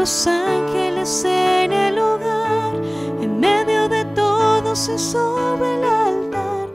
los ángeles en el hogar, en medio de todo se sobre el altar.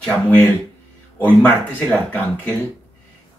Chamuel, hoy martes el arcángel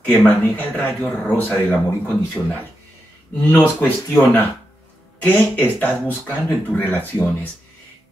que maneja el rayo rosa del amor incondicional nos cuestiona qué estás buscando en tus relaciones,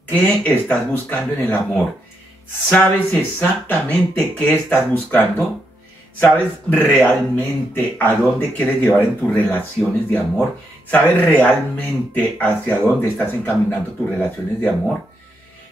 qué estás buscando en el amor. ¿Sabes exactamente qué estás buscando? ¿Sabes realmente a dónde quieres llevar en tus relaciones de amor? ¿Sabes realmente hacia dónde estás encaminando tus relaciones de amor?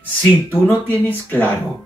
Si tú no tienes claro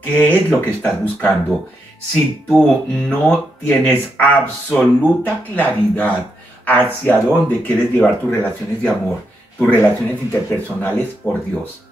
qué es lo que estás buscando, si tú no tienes absoluta claridad hacia dónde quieres llevar tus relaciones de amor, tus relaciones interpersonales por Dios,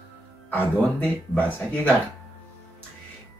¿a dónde vas a llegar?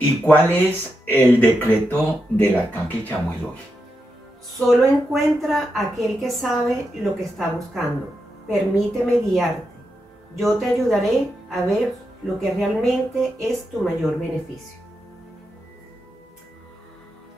¿Y cuál es el decreto del arcángel Chamuel hoy? Solo encuentra aquel que sabe lo que está buscando. Permíteme guiarte. Yo te ayudaré a ver lo que realmente es tu mayor beneficio.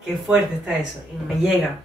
Qué fuerte está eso. Y me llega.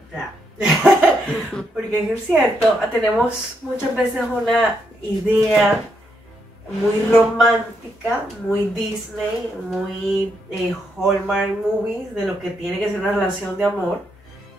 Porque es cierto, tenemos muchas veces una idea muy romántica, muy Disney, muy eh, Hallmark movies de lo que tiene que ser una relación de amor,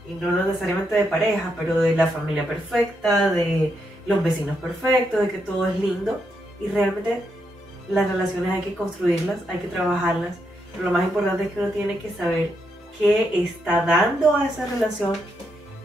y no necesariamente de pareja, pero de la familia perfecta, de los vecinos perfectos, de que todo es lindo, y realmente las relaciones hay que construirlas, hay que trabajarlas, pero lo más importante es que uno tiene que saber qué está dando a esa relación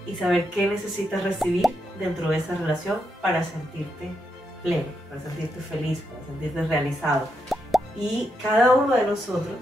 y saber qué necesitas recibir dentro de esa relación para sentirte pleno, para sentirte feliz, para sentirte realizado. Y cada uno de nosotros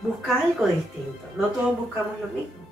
busca algo distinto. No todos buscamos lo mismo.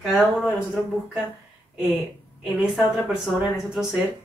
Cada uno de nosotros busca eh, en esa otra persona, en ese otro ser,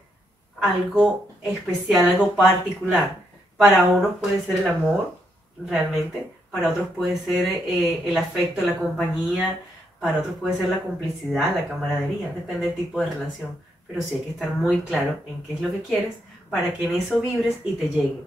algo especial, algo particular. Para unos puede ser el amor, realmente. Para otros puede ser eh, el afecto, la compañía. Para otros puede ser la complicidad, la camaradería. Depende del tipo de relación. Pero sí hay que estar muy claro en qué es lo que quieres para que en eso vibres y te llegue.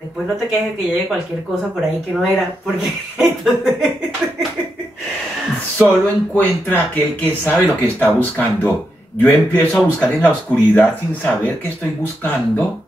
Después no te quejes que llegue cualquier cosa por ahí que no era, porque Solo encuentra aquel que sabe lo que está buscando. Yo empiezo a buscar en la oscuridad sin saber qué estoy buscando.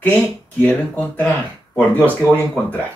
¿Qué quiero encontrar? Por Dios, ¿qué voy a encontrar?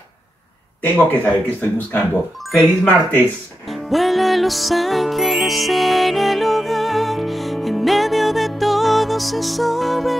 Tengo que saber qué estoy buscando. ¡Feliz martes! Vuela los ángeles en el hogar, en medio de todo se sobre